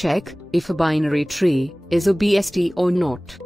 check if a binary tree is a BST or not.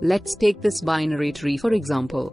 Let's take this binary tree for example.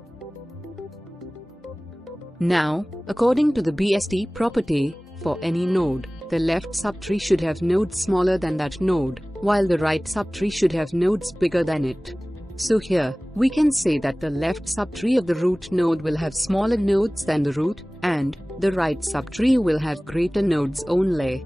Now, according to the BST property, for any node, the left subtree should have nodes smaller than that node, while the right subtree should have nodes bigger than it. So here, we can say that the left subtree of the root node will have smaller nodes than the root, and the right subtree will have greater nodes only.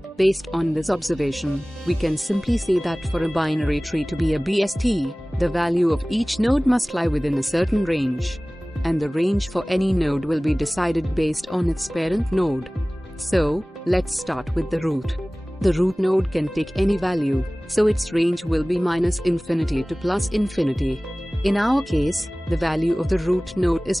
Based on this observation, we can simply say that for a binary tree to be a BST, the value of each node must lie within a certain range and the range for any node will be decided based on its parent node. So, let's start with the root. The root node can take any value, so its range will be minus infinity to plus infinity. In our case, the value of the root node is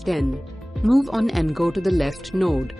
10. Move on and go to the left node.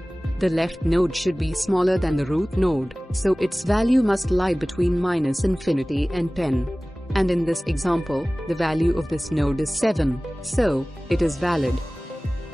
The left node should be smaller than the root node, so its value must lie between minus infinity and 10. And in this example, the value of this node is 7, so it is valid.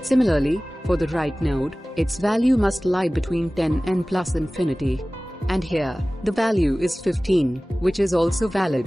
Similarly, for the right node, its value must lie between 10 and plus infinity. And here, the value is 15, which is also valid.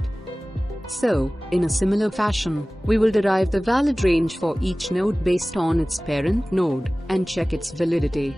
So, in a similar fashion, we will derive the valid range for each node based on its parent node, and check its validity.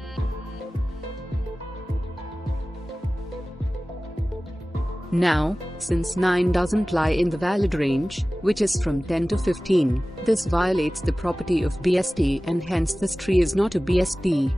Now, since 9 doesn't lie in the valid range, which is from 10 to 15, this violates the property of BST and hence this tree is not a BST.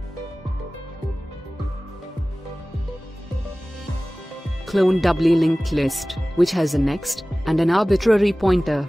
Clone doubly linked list, which has a next, and an arbitrary pointer.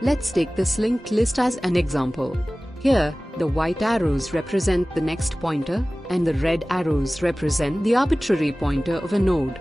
Let's take this linked list as an example. Here, the white arrows represent the next pointer, and the red arrows represent the arbitrary pointer of a node.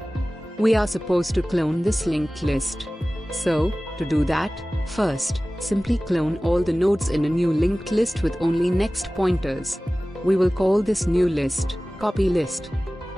We are supposed to clone this linked list. So, to do that, first, simply clone all the nodes in a new linked list with only next pointers. We will call this new list, copy list.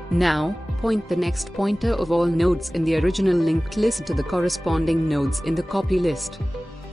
Now, point the next pointer of all nodes in the original linked list to the corresponding nodes in the copy list.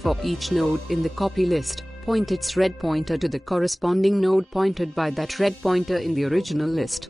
For each node in the copy list, point its red pointer to the corresponding node pointed by that red pointer in the original list.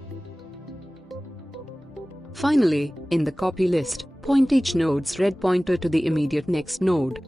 Finally, in the copy list, point each node's red pointer to the immediate next node.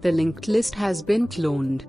The linked list has been cloned.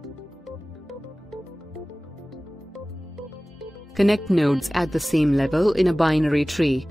Connect nodes at the same level in a binary tree.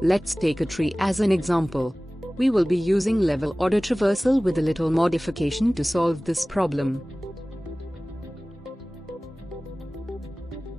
Let's take a tree as an example. We will be using level order traversal with a little modification to solve this problem.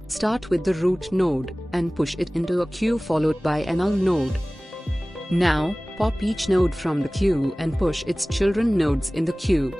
Start with the root node, and push it into a queue followed by a null node. Now, pop each node from the queue and push its children nodes in the queue.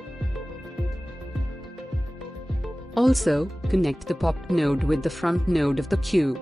Also, connect the popped node with the front node of the queue.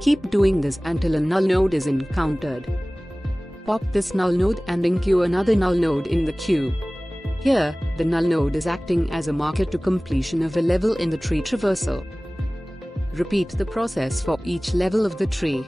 Keep doing this until a null node is encountered. Pop this null node and enqueue another null node in the queue. Here, the null node is acting as a marker to completion of a level in the tree traversal. Repeat the process for each level of the tree.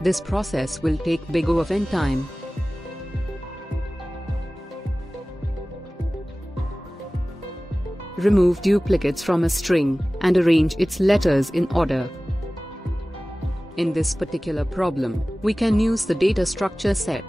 This process will take big O of n time. Remove duplicates from a string, and arrange its letters in order. In this particular problem, we can use the data structure set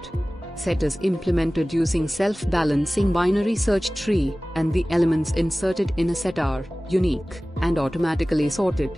set is implemented using self-balancing binary search tree, and the elements inserted in a set are unique and automatically sorted.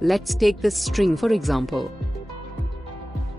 Let's take this string for example.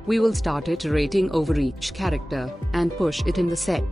We will start iterating over each character and push it in the set.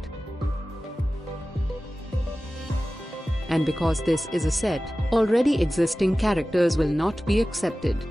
And because this is a set, already existing characters will not be accepted.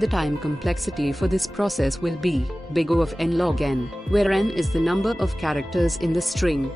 The time complexity for this process will be big O of n log n, where n is the number of characters in the string.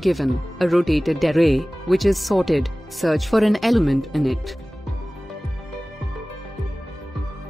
Given a rotated array, which is sorted, search for an element in it.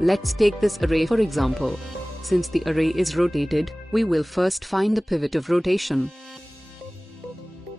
Let's take this array for example. Since the array is rotated, we will first find the pivot of rotation.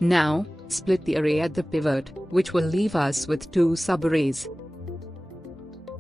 Now, split the array at the pivot, which will leave us with two subarrays.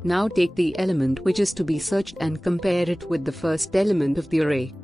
Now take the element which is to be searched and compare it with the first element of the array.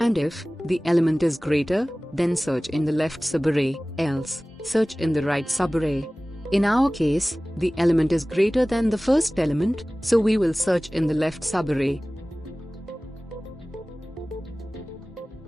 And if the element is greater, then search in the left subarray, else search in the right subarray. In our case, the element is greater than the first element, so we will search in the left subarray.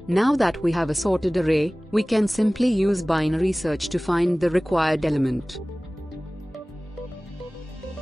Now that we have a sorted array, we can simply use binary search to find the required element.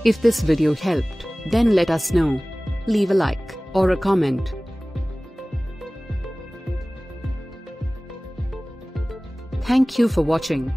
If this video helped, then let us know. Leave a like or a comment. Thank you for watching.